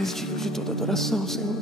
És digno de toda adoração, Senhor.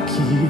Aqui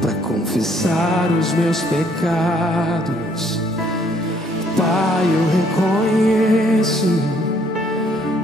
para confessar os meus pecados. Pai, eu reconheço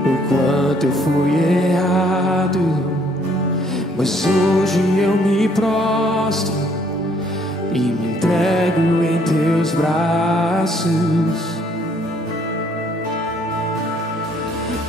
o quanto eu fui errado. Mas hoje eu me prostro e me entrego em teus braços.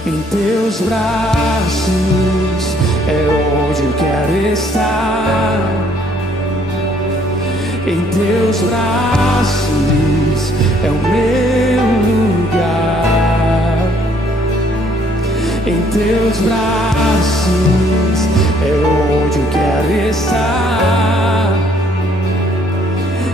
Em teus braços é onde eu quero estar. Em teus braços é o meu lugar. Em teus braços é onde eu quero estar.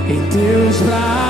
Em teus braços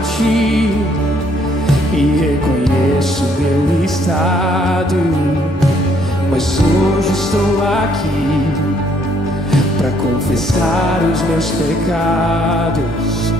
ti e reconheço meu estado. Mas hoje estou aqui para confessar os meus pecados.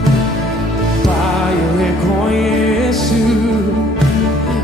Pai, eu reconheço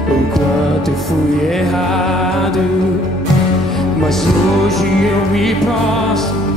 o quanto eu fui errado. Mas hoje eu me prostro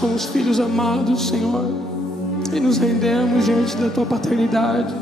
somos filhos amados, Senhor, e nos rendemos diante da tua paternidade.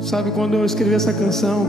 Sabe, quando eu escrevi essa canção,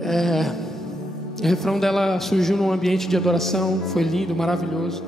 é, o refrão dela surgiu num ambiente de adoração, foi lindo, maravilhoso.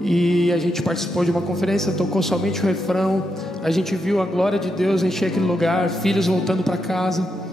E a gente participou de uma conferência, tocou somente o refrão. A gente viu a glória de Deus encher aquele lugar, filhos voltando para casa.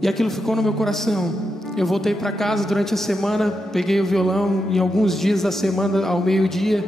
E aquilo ficou no meu coração. Eu voltei para casa durante a semana, peguei o violão em alguns dias da semana ao meio-dia,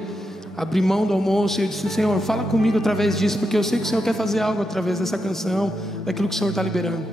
abri mão do almoço e eu disse: Senhor, fala comigo através disso, porque eu sei que o Senhor quer fazer algo através dessa canção, daquilo que o Senhor está liberando.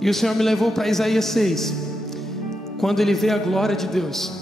E o Senhor me levou para Isaías 6, quando ele vê a glória de Deus.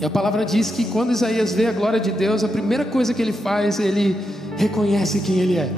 E a palavra diz que quando Isaías vê a glória de Deus, a primeira coisa que ele faz, ele reconhece quem ele é.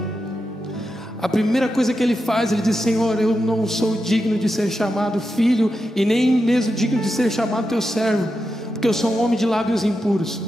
A primeira coisa que ele faz, ele diz: Senhor, eu não sou digno de ser chamado filho e nem mesmo digno de ser chamado teu servo, porque eu sou um homem de lábios impuros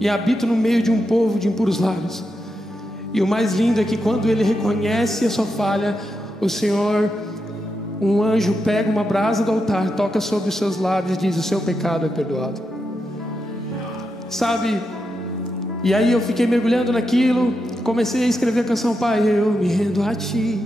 e habito no meio de um povo de impuros lábios. E o mais lindo é que quando ele reconhece a sua falha, o Senhor, um anjo pega uma brasa do altar, toca sobre os seus lábios e diz: O seu pecado é perdoado. Sabe? E aí eu fiquei mergulhando naquilo, comecei a escrever a canção, Pai, eu me rendo a Ti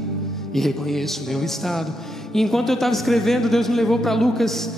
e reconheço o meu estado. E enquanto eu estava escrevendo, Deus me levou para Lucas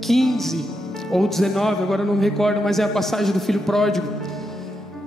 15 ou 19, agora não me recordo, mas é a passagem do filho pródigo.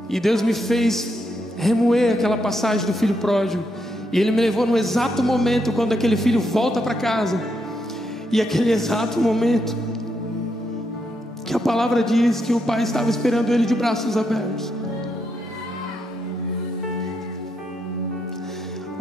E Deus me fez remoer aquela passagem do filho pródigo. E Ele me levou no exato momento quando aquele filho volta para casa. E aquele exato momento que a palavra diz que o pai estava esperando ele de braços abertos.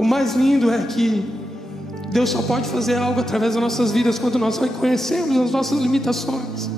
O mais lindo é que Deus só pode fazer algo através das nossas vidas quando nós reconhecemos as nossas limitações,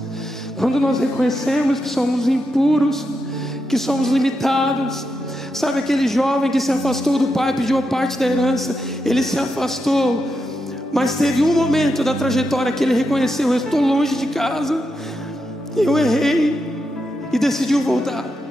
quando nós reconhecemos que somos impuros, que somos limitados. Sabe aquele jovem que se afastou do pai, pediu parte da herança, ele se afastou, mas teve um momento da trajetória que ele reconheceu: eu estou longe de casa, eu errei e decidiu voltar.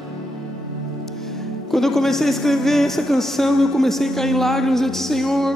Quando eu comecei a escrever essa canção, eu comecei a cair lágrimas. Eu disse, Senhor,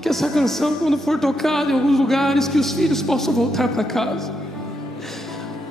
que essa canção, quando for tocada em alguns lugares, que os filhos possam voltar para casa.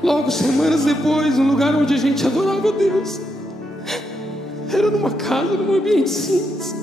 Logo, semanas depois, no lugar onde a gente adorava Deus, era numa casa, num ambiente simples.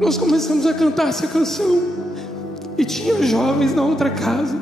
Nós começamos a cantar essa canção e tinha jovens na outra casa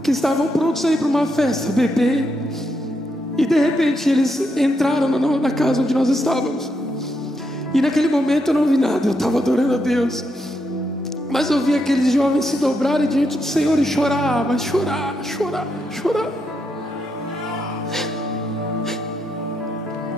que estavam prontos a ir para uma festa, beber. E de repente eles entraram na, casa onde nós estávamos. E naquele momento eu não vi nada, eu estava adorando a Deus. Mas eu vi aqueles jovens se dobrarem diante do Senhor e chorar, mas chorar, chorar, chorar.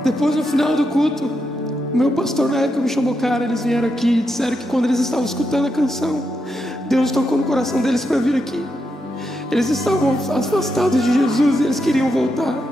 Depois no final do culto, o meu pastor na época me chamou, cara, eles vieram aqui e disseram que quando eles estavam escutando a canção, Deus tocou no coração deles para vir aqui. Eles estavam afastados de Jesus e eles queriam voltar.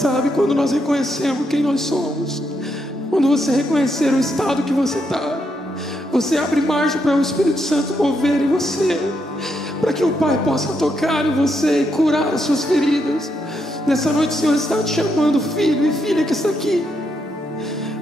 Sabe, quando nós reconhecemos quem nós somos, quando você reconhecer o estado que você está, você abre margem para o Espírito Santo mover em você, para que o Pai possa tocar em você e curar as suas feridas. Nessa noite o Senhor está te chamando, filho e filha que está aqui.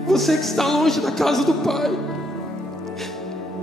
Você que está longe da casa do Pai.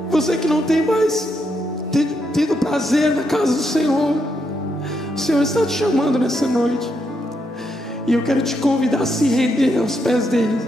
Você que não tem mais tido prazer na casa do Senhor. O Senhor está te chamando nessa noite. E eu quero te convidar a se render aos pés dele.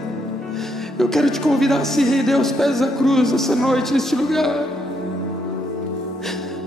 Eu quero te convidar a se render aos pés da cruz essa noite, neste lugar.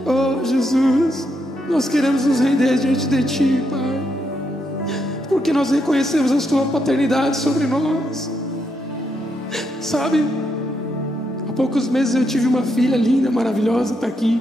Oh Jesus, nós queremos nos render diante de Ti, Pai. Porque nós reconhecemos a Tua paternidade sobre nós. Sabe, há poucos meses eu tive uma filha linda, maravilhosa, está aqui.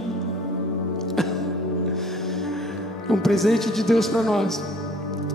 Um presente de Deus para nós.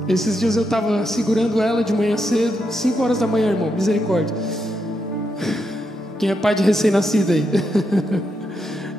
Esses dias eu estava segurando ela de manhã cedo, 5 horas da manhã, irmão, misericórdia. Quem é pai de recém-nascido aí?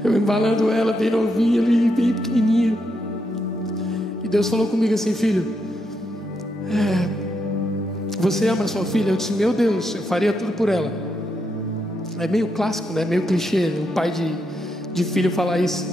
Eu embalando ela bem novinha ali, bem pequenininha. E Deus falou comigo assim, filho, é, você ama sua filha? Eu disse, meu Deus, eu faria tudo por ela. É meio clássico, né? Meio clichê, o pai de, de filho falar isso.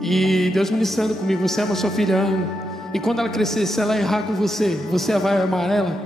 E Deus ministrando comigo, você ama sua filha? Amo. E quando ela crescer, se ela errar com você, você vai amar ela?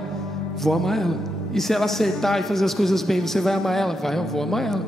Vou amar ela. E se ela acertar e fazer as coisas bem, você vai amar ela? Vai, eu vou amar ela.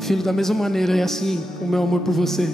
Filho, da mesma maneira é assim o meu amor por você.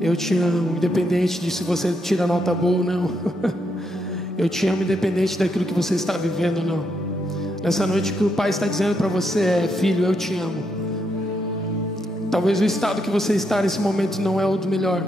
Eu te amo, independente de se você tira nota boa ou não. Eu te amo, independente daquilo que você está vivendo ou não. Nessa noite, que o Pai está dizendo para você é: Filho, eu te amo. Talvez o estado que você está nesse momento não é o do melhor.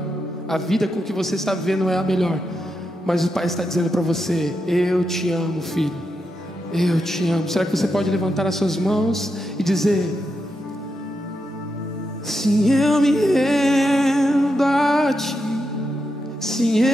A vida com que você está vivendo é a melhor. Mas o Pai está dizendo para você: Eu te amo, filho. Eu te amo. Será que você pode levantar as suas mãos e dizer: Sim, eu me rendo a ti. Sim, eu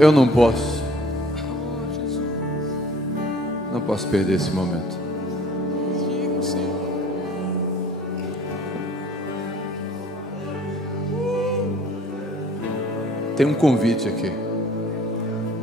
Eu não posso. Não posso perder esse momento. Tem um convite aqui.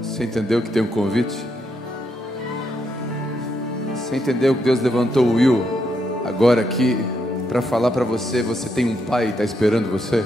Você entendeu que tem um convite? Você entendeu que Deus levantou o Will agora aqui para falar para você, você tem um pai está esperando você?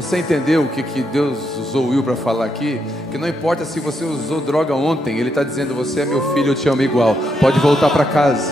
Você entendeu o que, que Deus usou Will para falar aqui? Que não importa se você usou droga ontem, Ele está dizendo: Você é meu filho, eu te amo igual. Pode voltar para casa.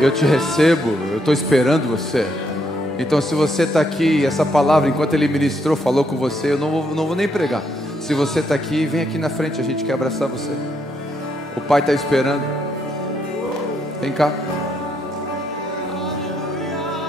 Eu te recebo, eu estou esperando você. Então, se você está aqui, essa palavra, enquanto Ele ministrou, falou com você, eu não vou, não vou nem pregar. Se você está aqui, vem aqui na frente, a gente quer abraçar você. O Pai está esperando. Vem cá.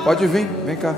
Pode vir, vem cá.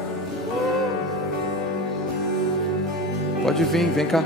Pode vir, vem cá.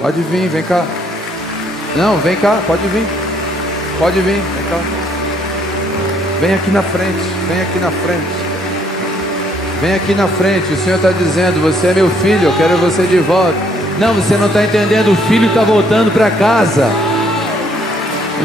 Pode vir, vem cá. Não, vem cá, pode vir. Pode vir, vem cá. Vem aqui na frente, vem aqui na frente. Vem aqui na frente, o Senhor está dizendo: Você é meu filho, eu quero você de volta. Não, você não está entendendo, o filho está voltando para casa.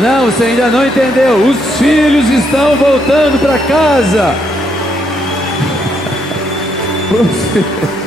Não, você ainda não entendeu. Os filhos estão voltando para casa.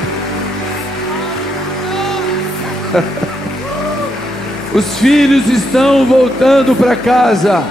Os Os filhos estão voltando para casa.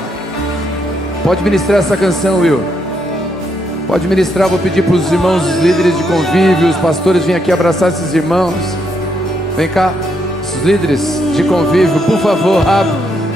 Pode ministrar essa canção, Will. Pode ministrar, vou pedir para os irmãos, os líderes de convívio, os pastores, vir aqui abraçar esses irmãos. Vem cá, os líderes de convívio, por favor, rápido.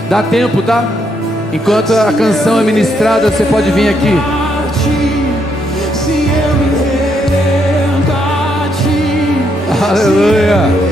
Dá tempo, tá? Enquanto a canção é ministrada, você pode vir aqui. Aleluia.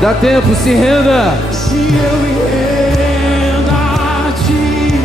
Dá tempo, se renda. se eu me rendo a ti.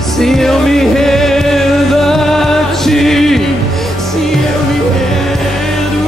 Se eu me rendo a ti. Se eu me rendo,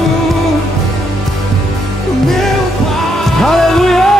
meu Pai, Aleluia.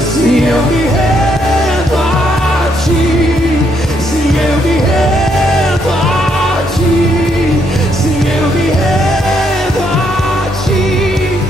se eu me rendo a ti, se eu me rendo a ti, se eu me rendo a ti,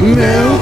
meu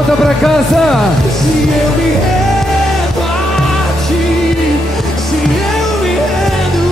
Volta para casa. se eu me rendo a ti, se eu me rendo.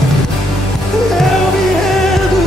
Eu me rendo,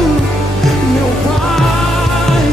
meu Pai,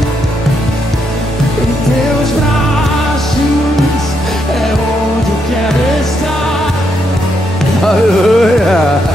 em teus braços é onde eu quero estar. Aleluia.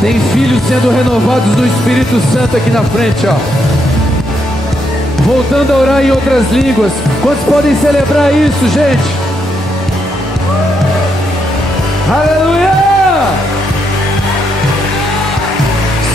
Tem filhos sendo renovados do Espírito Santo aqui na frente, ó. Voltando a orar em outras línguas. Quantos podem celebrar isso, gente? Aleluia!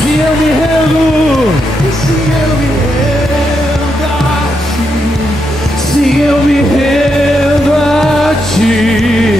Se eu me rendo, Se eu me rendo a ti, se eu me rendo a ti.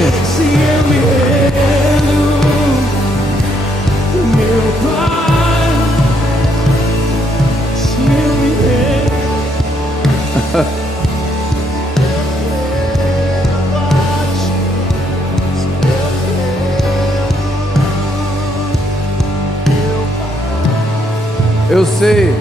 Eu sei,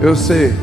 eu sei.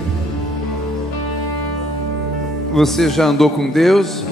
Você já andou com Deus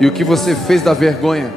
e o que você fez da vergonha.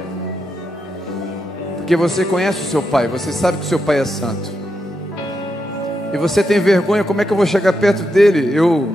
Porque você conhece o seu pai, você sabe que o seu pai é santo. E você tem vergonha, como é que eu vou chegar perto dele? Eu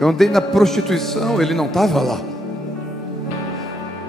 eu andei na prostituição, ele não estava lá.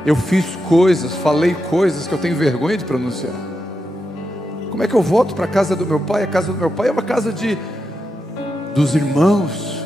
Eu fiz coisas, falei coisas que eu tenho vergonha de pronunciar. Como é que eu volto para a casa do meu pai? A casa do meu pai é uma casa de dos irmãos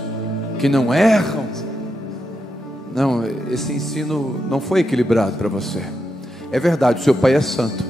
que não erram. Não, esse ensino não foi equilibrado para você. É verdade, o seu pai é santo.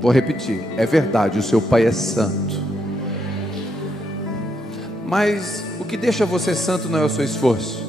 Vou repetir, é verdade, o seu pai é santo. Mas o que deixa você santo não é o seu esforço.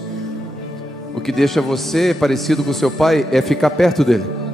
O que deixa você parecido com o seu pai é ficar perto dele.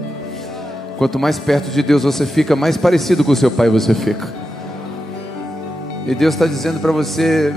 Quanto mais perto de Deus você fica, mais parecido com o seu pai você fica. E Deus está dizendo para você,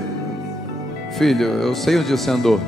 filho, eu sei onde você andou,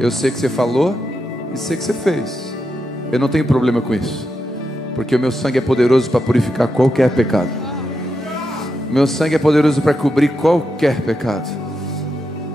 eu sei que você falou e sei que você fez. Eu não tenho problema com isso, porque o meu sangue é poderoso para purificar qualquer pecado. O meu sangue é poderoso para cobrir qualquer pecado.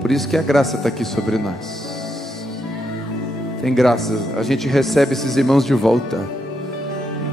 Por isso que a graça está aqui sobre nós. Tem graça, a gente recebe esses irmãos de volta.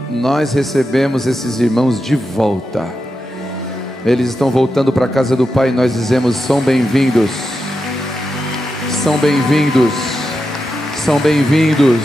Nós recebemos esses irmãos de volta. Eles estão voltando para a casa do Pai e nós dizemos: são bem-vindos. São bem-vindos. São bem-vindos.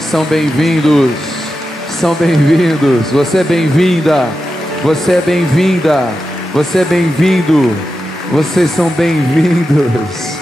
São bem-vindos. São bem-vindos. Você é bem-vinda. Você é bem-vinda. Você é bem-vindo. Vocês são bem-vindos.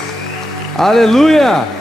Aleluia!